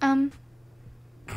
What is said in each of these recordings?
Um.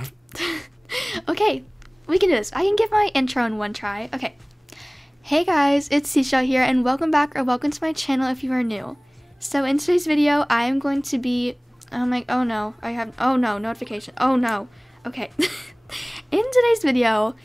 okay, we can do this. I can give my intro in one try. Okay. Hey guys, it's Seashell here, and welcome back or welcome to my channel if you are new. So in today's video, I am going to be. I'm like, oh no, I have. Oh no, notification. Oh no. Okay. in today's video,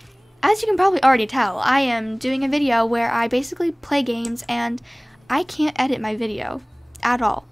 as you can probably already tell, I am doing a video where I basically play games and I can't edit my video at all.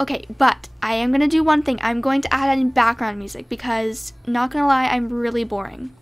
Okay, but I am going to do one thing. I'm going to add in background music because, not going to lie, I'm really boring.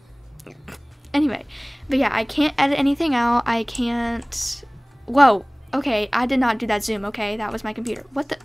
Anyway, but yeah, I can't edit anything out. I can't... Whoa, okay, I did not do that zoom, okay? That was my computer. What the...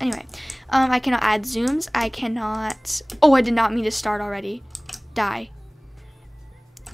Anyway, um, I cannot add zooms. I cannot... Oh, I did not mean to start already. Die.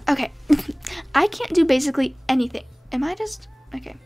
Okay, I can't do basically anything. Am I just... Okay.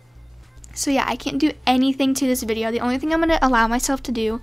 So yeah, I can't do anything to this video. The only thing I'm going to allow myself to do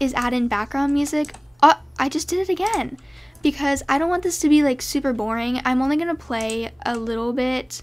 is add in background music. Oh, I just did it again. Because I don't want this to be like super boring. I'm only going to play a little bit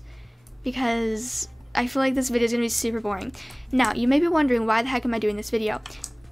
because I feel like this video is going to be super boring. Now, you may be wondering why the heck am I doing this video?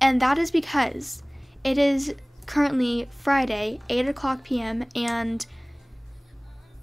And that is because it is currently Friday, 8 o'clock p.m. and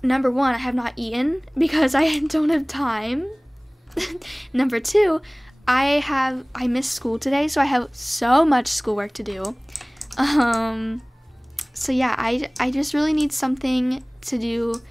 number one, I have not eaten because I don't have time Number two, I have I missed school today, so I have so much schoolwork to do. Um, so yeah, I I just really need something to do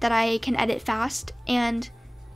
that I can edit fast, and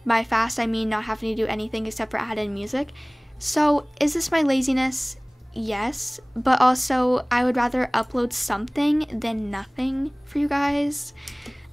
by fast I mean not having to do anything except for add in music. So is this my laziness? Yes, but also I would rather upload something than nothing for you guys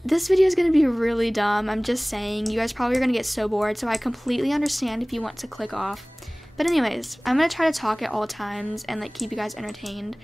this video is going to be really dumb. I'm just saying. You guys probably are going to get so bored, so I completely understand if you want to click off. But anyways, I'm going to try to talk at all times and like keep you guys entertained.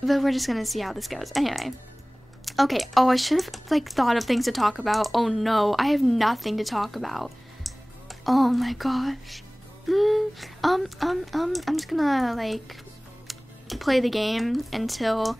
But we're just going to see how this goes. Anyway. Okay, oh, I should have like thought of things to talk about. Oh no, I have nothing to talk about. Oh my gosh. Mm, um, um, um, I'm just gonna like play the game until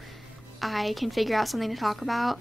I can figure out something to talk about.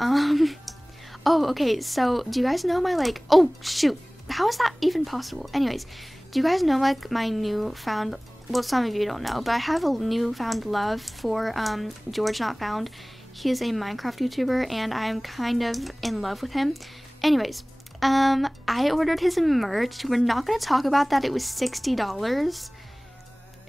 Um, oh, okay, so do you guys know my, like, oh, shoot, how is that even possible? Anyways, do you guys know, like, my newfound, well, some of you don't know, but I have a newfound love for, um, George Not Found. He is a Minecraft YouTuber, and I'm kind of in love with him. Anyways, um, I ordered his merch. We're not going to talk about that. It was $60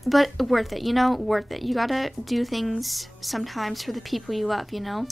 but worth it, you know, worth it. You gotta do things sometimes for the people you love, you know?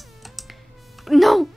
No!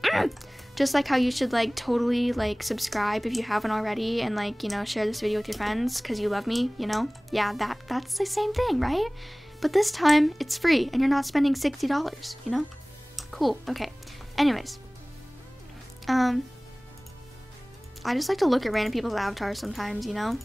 Just like how you should like totally like subscribe if you haven't already and like, you know, share this video with your friends because you love me, you know? Yeah, that that's the same thing, right? But this time it's free and you're not spending $60, you know? Cool. Okay. Anyways. Um I just like to look at random people's avatars sometimes, you know?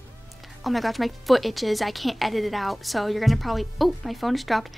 Oh my gosh, my foot itches. I can't edit it out. So you're gonna probably Oh, my phone just dropped.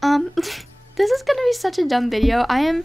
Um this is gonna be such a dumb video. I am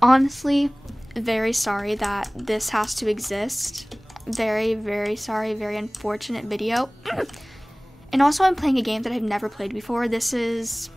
honestly very sorry that this has to exist. Very, very sorry, very unfortunate video. and also I'm playing a game that I've never played before. This is,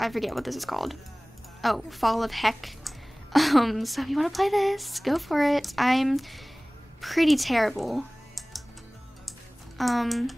I forget what this is called. Oh, Fall of Heck. Um, so if you want to play this, go for it. I'm pretty terrible. Um,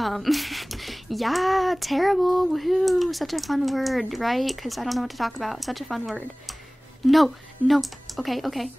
um, yeah, terrible, woohoo, such a fun word, right? Because I don't know what to talk about, such a fun word. No, no. Okay, okay.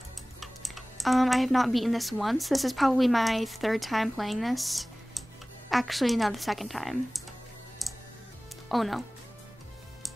Um, I have not beaten this once. This is probably my third time playing this. Actually, no, the second time. Oh no.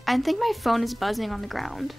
I think my phone is buzzing on the ground.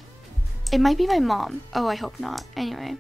It might be my mom. Oh, I hope not. Anyway.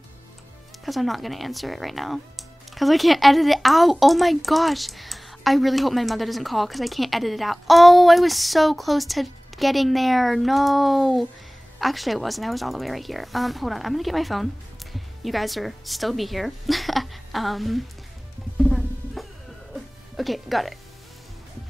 Because I'm not going to answer it right now. Because I can't edit it out. Oh my gosh. I really hope my mother doesn't call because I can't edit it out. Oh, I was so close to getting there. No. Actually, I wasn't. I was all the way right here. Um, hold on. I'm gonna get my phone. You guys are still be here. um, okay, got it.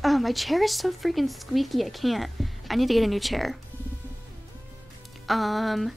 Oh, my chair is so freaking squeaky. I can't. I need to get a new chair. Um,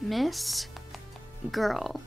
Miss Girl.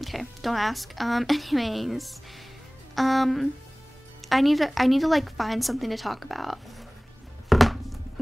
Okay, don't ask. Um, anyways, um, I need to. I need to like find something to talk about.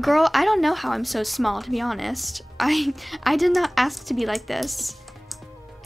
Girl, I don't know how I'm so small, to be honest. I I did not ask to be like this.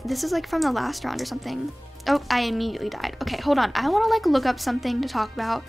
This is like from the last round or something. Oh, I immediately died. Okay, hold on. I want to like look up something to talk about.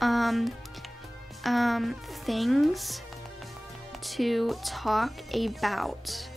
Um, Um, things to talk about.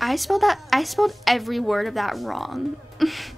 I spelled that, I spelled every word of that wrong.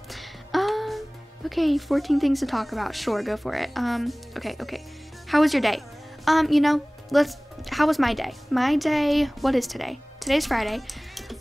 okay, 14 things to talk about. Sure, go for it. Um, okay, okay. How was your day? Um, you know, let's, how was my day? My day, what is today? Today's Friday.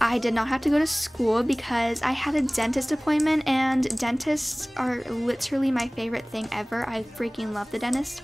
I did not have to go to school because I had a dentist appointment and dentists are literally my favorite thing ever. I freaking love the dentist.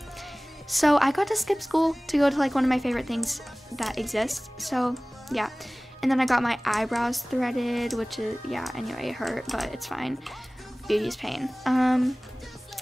So I got to skip school to go to like one of my favorite things that exists. So yeah. And then I got my eyebrows threaded, which is, yeah, anyway, it hurt, but it's fine. Beauty's pain. Um,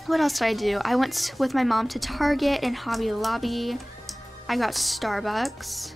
what else did I do? I went with my mom to Target and Hobby Lobby. I got Starbucks.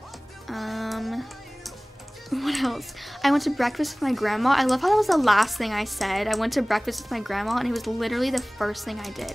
Um, what else? I went to breakfast with my grandma. I love how that was the last thing I said. I went to breakfast with my grandma and it was literally the first thing I did.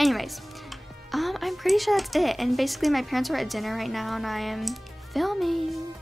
Anyways, um, I'm pretty sure that's it. And basically my parents are at dinner right now and I am filming.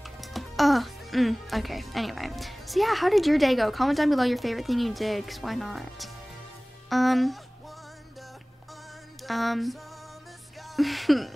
Oh, mm, okay. Anyway, so yeah, how did your day go? Comment down below your favorite thing you did, because why not? Um, um,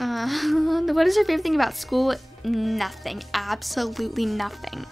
Uh, what is your favorite thing about school? Nothing. Absolutely nothing.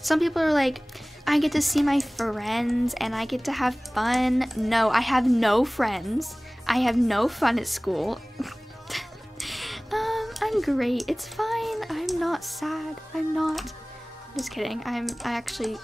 Some people are like, I get to see my friends and I get to have fun. No, I have no friends. I have no fun at school. um, I'm great. It's fine. I'm not sad. I'm not. I'm Just kidding. I'm. I actually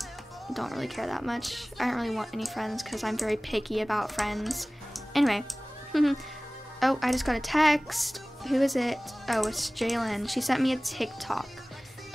don't really care that much. I don't really want any friends because I'm very picky about friends. Anyway. oh, I just got a text who is it? Oh, it's Jaylen. She sent me a TikTok.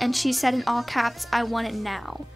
And she said in all caps, I want it now.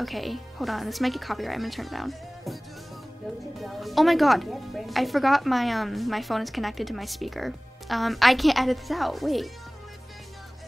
Okay, hold on. This might get copyright. I'm gonna turn it down. Oh my god. I forgot my um my phone is connected to my speaker. Um, I can't edit this out. Wait.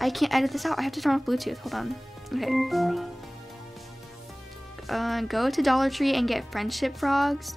I can't edit this out. I have to turn off Bluetooth. Hold on. Okay. Uh, go to Dollar Tree and get friendship frogs.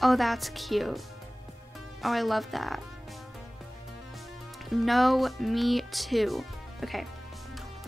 Oh, that's cute. Oh, I love that. No, me too. Okay.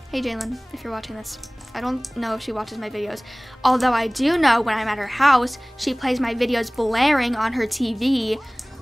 Hey, Jaylen, if you're watching this. I don't know if she watches my videos. Although I do know when I'm at her house, she plays my videos blaring on her TV.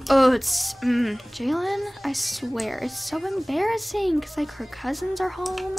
Oh, it's, mm, Jaylen, I swear, it's so embarrassing because like her cousins are home.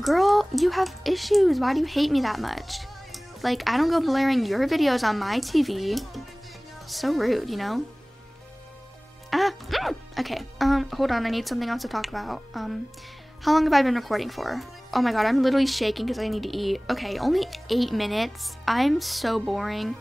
Girl, you have issues. Why do you hate me that much? Like, I don't go blaring your videos on my TV. So rude, you know? Ah, mm, okay. Um, hold on. I need something else to talk about. Um, how long have I been recording for? Oh my god, I'm literally shaking because I need to eat. Okay, only eight minutes. I'm so boring.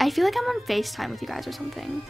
I feel like I'm on FaceTime with you guys or something.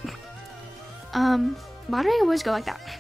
um, why do I always go like that?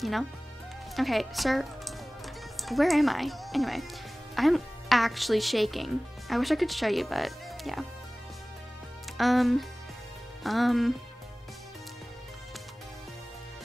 You know? Okay, sir. Where am I? Anyway, I'm actually shaking. I wish I could show you, but yeah. Um, um,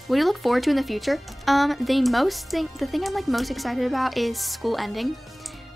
what do you look forward to in the future? Um, the most thing, the thing I'm like most excited about is school ending.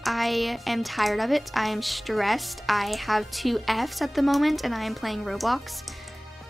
I am tired of it. I am stressed. I have two Fs at the moment, and I am playing Roblox.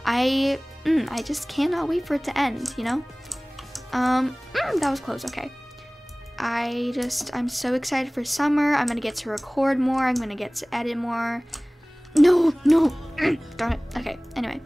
I, mm, I just cannot wait for it to end. You know? Um, mm, that was close. Okay. I just, I'm so excited for summer. I'm gonna get to record more. I'm gonna get to edit more. No, no, darn it. Okay. Anyway.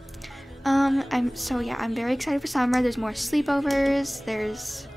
Um, I'm so yeah, I'm very excited for summer. There's more sleepovers. There's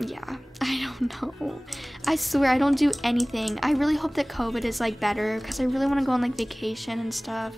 yeah, I don't know. I swear I don't do anything. I really hope that COVID is like better because I really want to go on like vacation and stuff.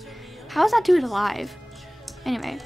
How is that dude alive? Anyway.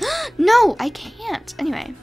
no, I can't. Anyway,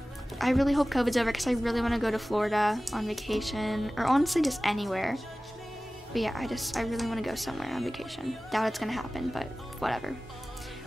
I really hope COVID's over because I really want to go to Florida on vacation or honestly just anywhere. But yeah, I just, I really want to go somewhere on vacation. Doubt it's going to happen, but whatever.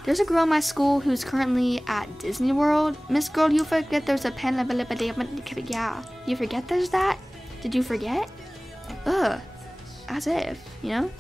There's a girl in my school who's currently at Disney World. Miss Girl, you forget there's a pen. Yeah, you forget there's that? Did you forget? Ugh, as if, you know?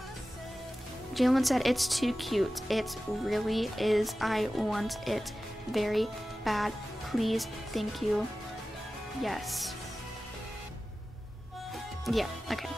Jaylen said it's too cute. It really is. I want it very bad. Please, thank you. Yes. Yeah, okay.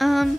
Um.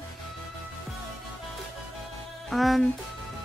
Um.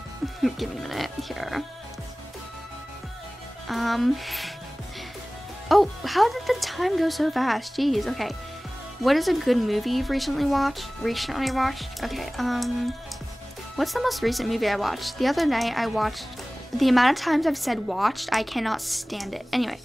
Give me a minute here. Um. Oh, how did the time go so fast? Jeez, okay. What is a good movie you've recently watched? Recently watched? Okay, um. What's the most recent movie I watched? The other night I watched, the amount of times I've said watched, I cannot stand it. Anyway,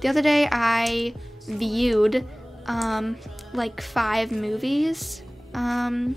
the other day I viewed um, like five movies. Um,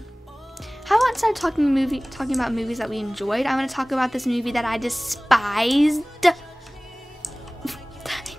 how about instead of talking movie talking about movies that we enjoyed, I'm gonna talk about this movie that I despised. I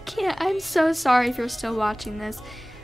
can't. I'm so sorry if you're still watching this.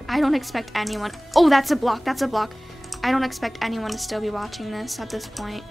I don't expect anyone. Oh, that's a block. That's a block. I don't expect anyone to still be watching this at this point.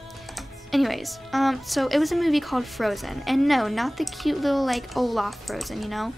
Anyways, um, so it was a movie called Frozen, and no, not the cute little like Olaf Frozen, you know.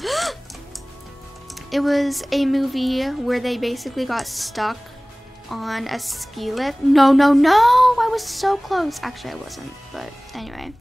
it was a movie where they basically got stuck on a ski lift. No, no, no! I was so close. Actually, I wasn't, but anyway.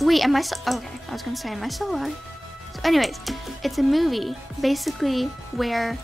Wait, am I still? Okay, I was gonna say, am I still alive? So, anyways, it's a movie basically where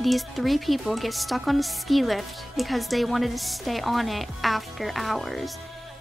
these three people get stuck on a ski lift because they wanted to stay on it after hours.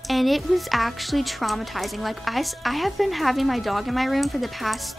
And it was actually traumatizing. Like, I, I have been having my dog in my room for the past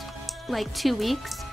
like two weeks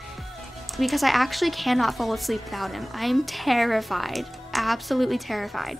because I actually cannot fall asleep without him. I am terrified, absolutely terrified.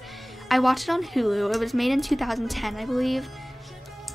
I watched it on Hulu. It was made in 2010, I believe.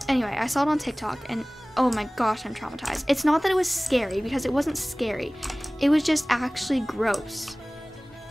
Anyway, I saw it on TikTok and oh my gosh, I'm traumatized. It's not that it was scary because it wasn't scary. It was just actually gross.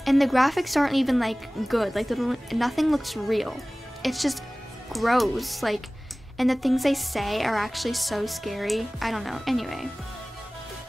And the graphics aren't even like good. Like nothing looks real. It's just gross. Like and the things they say are actually so scary. I don't know. Anyway,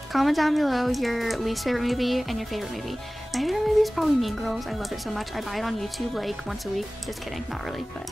Comment down below your least favorite movie and your favorite movie. My favorite movie is probably Mean Girls. I love it so much. I buy it on YouTube like once a week. Just kidding, not really, but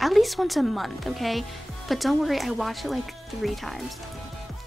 at least once a month, okay? But don't worry, I watch it like three times.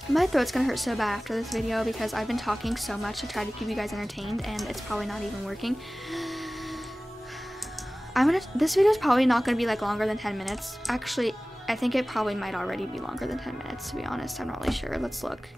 My throat's gonna hurt so bad after this video because I've been talking so much to try to keep you guys entertained and it's probably not even working. I'm gonna, this video is probably not gonna be like longer than 10 minutes. Actually, I think it probably might already be longer than 10 minutes to be honest. I'm not really sure. Let's look.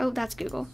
Oh, that's Google.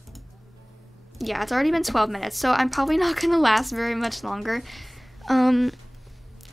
Yeah, it's already been 12 minutes, so I'm probably not to last very much longer. Um,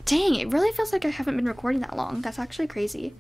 dang, it really feels like I haven't been recording that long. That's actually crazy.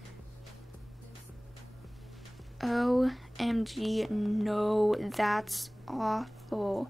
OMG, no, that's awful.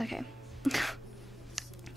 Okay.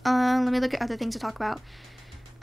uh, let me look at other things to talk about.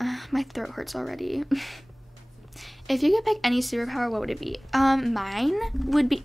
Uh, my throat hurts already. if you could pick any superpower, what would it be? Um, mine would be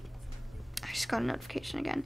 I just got a notification again.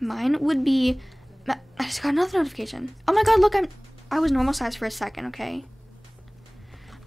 Mine would be, I just got another notification. Oh my god, look, I'm, I was normal size for a second, okay?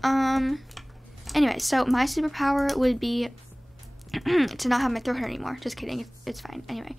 Um, anyway, so my superpower would be to not have my throat hurt anymore. Just kidding, it's, fine. Anyway,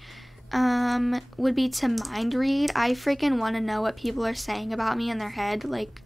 um, would be to mind read. I freaking want to know what people are saying about me in their head. Like,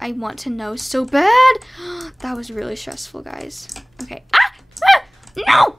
I want to know so bad. that was really stressful, guys. Okay. Ah! ah! No!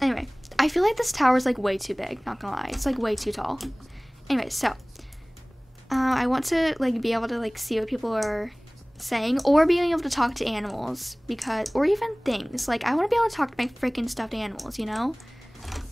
Anyway, I feel like this tower is like way too big, not gonna lie. It's like way too tall. Anyway, so uh, I want to like be able to like see what people are saying or being able to talk to animals because or even things. Like I want to be able to talk to my freaking stuffed animals, you know?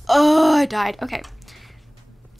Oh, I died. Okay.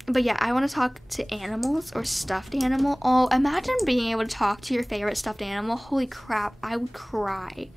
But yeah, I want to talk to animals or stuffed animal. Oh, imagine being able to talk to your favorite stuffed animal. Holy crap, I would cry.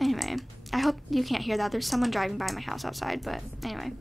Anyway, I hope you can't hear that. There's someone driving by my house outside, but anyway.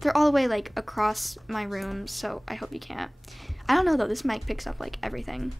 They're all the way like across my room, so I hope you can't. I don't know though, this mic picks up like everything.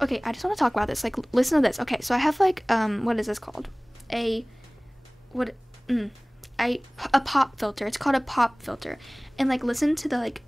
Okay, I just want to talk about this. Like listen to this. Okay, so I have like um what is this called? A what mm, I a pop filter. It's called a pop filter. And like listen to the like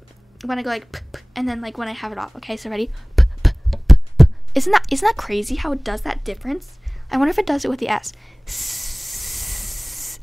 when I go like and then like when I have it off. Okay, so ready? Isn't that isn't that crazy how it does that difference? I wonder if it does it with the S.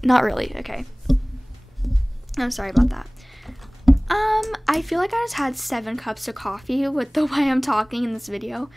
Not really. Okay. I'm sorry about that. Um, I feel like I just had seven cups of coffee with the way I'm talking in this video.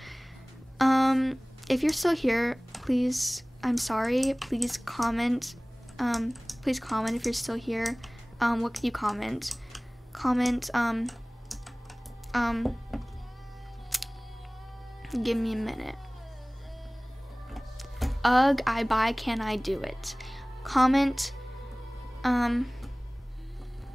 Um, if you're still here, please, I'm sorry. Please comment. Um, please comment if you're still here. Um, what can you comment? Comment, um, um, give me a minute. Ugh, I buy, can I do it? comment, um,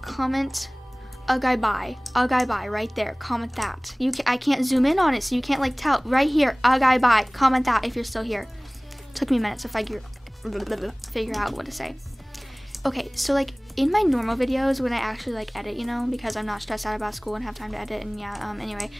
comment a guy by a guy by right there comment that you can, I can't zoom in on it so you can't like tell right here a guy by comment that if you're still here took me a minute to figure figure out what to say okay so like in my normal videos when I actually like edit you know because I'm not stressed out about school and have time to edit and yeah um anyway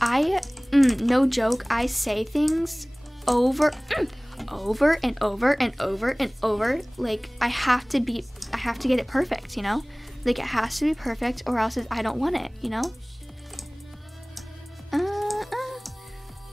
I, mm, no joke, I say things over, mm, over and over and over and over. Like, I have to be, I have to get it perfect, you know? Like, it has to be perfect or else I don't want it, you know? Uh, uh.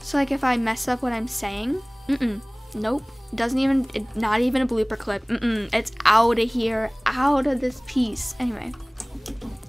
So, like, if I mess up what I'm saying, mm-mm, nope. Doesn't even, it, not even a blooper clip. Mm-mm, it's out of here, out of this piece. Anyway,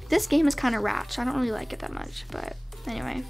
this game is kind of ratch. I don't really like it that much, but anyway.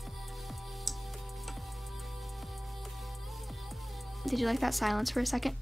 Did you like that silence for a second?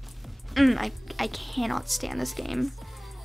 Mm, I, I cannot stand this game.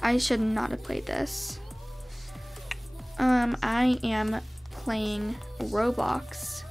I should not have played this. Um, I am playing Roblox,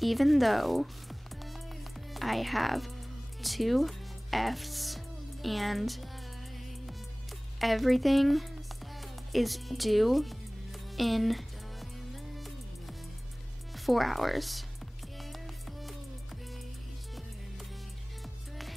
even though I have two F's and everything is due in four hours.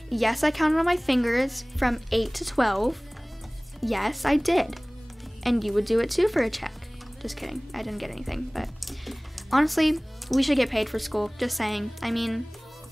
Yes, I counted on my fingers from 8 to 12. Yes, I did. And you would do it too for a check. Just kidding. I didn't get anything. But honestly, we should get paid for school. Just saying. I mean,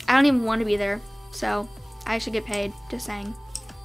I don't even want to be there. So I should get paid. Just saying.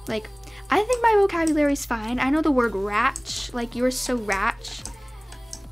Like, I think my vocabulary is fine. I know the word ratch. Like, you're so ratch.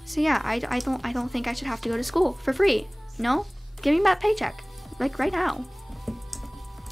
So yeah, I, I don't I don't think I should have to go to school for free. No? Give me that paycheck. Like right now.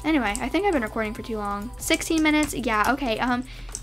Anyway, I think I've been recording for too long. 16 minutes? Yeah, okay. Um,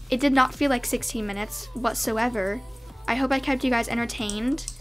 it did not feel like 16 minutes whatsoever. I hope I kept you guys entertained.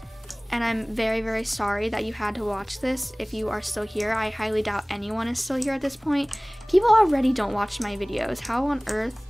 And I'm very, very sorry that you had to watch this if you are still here. I highly doubt anyone is still here at this point. People already don't watch my videos. How on earth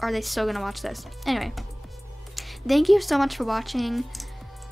are they still gonna watch this? Anyway, thank you so much for watching.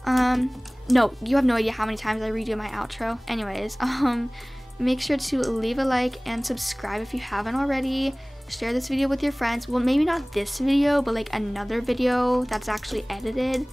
Um, no, you have no idea how many times I redo my outro. Anyways, um, Make sure to leave a like and subscribe if you haven't already. Share this video with your friends. Well, maybe not this video, but like another video that's actually edited.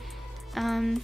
Um,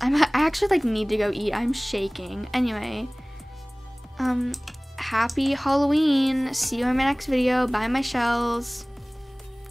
I'm, I actually like need to go eat. I'm shaking. Anyway, um, happy Halloween. See you in my next video. Bye, my shells.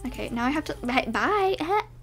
Okay, now I have to, bye. bye.